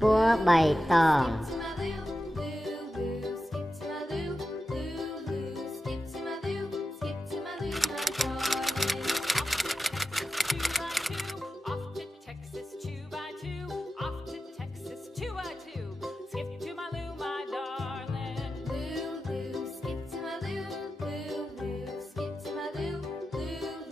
búa bày tòn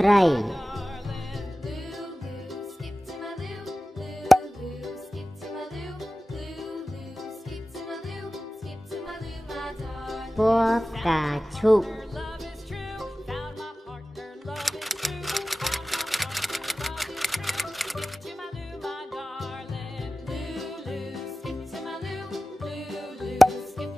ไตร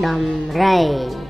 Dom Ray.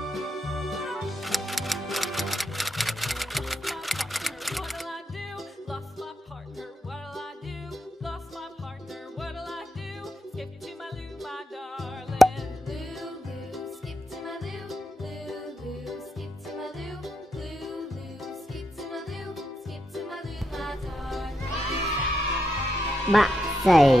bạn giày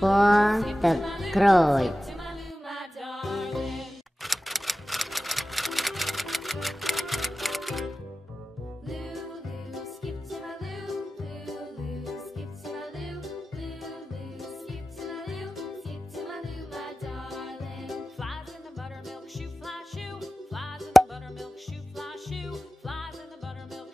Qua tự crowd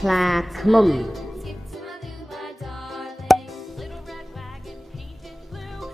clacklum.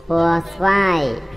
Horsefly.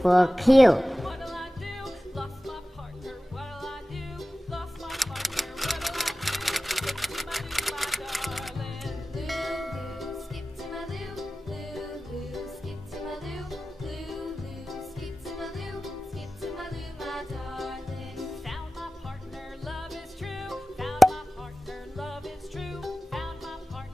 For Q.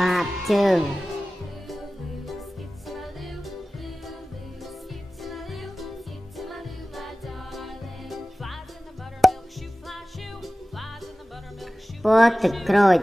បាតជើងពតទឹកក្រូច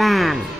Bam.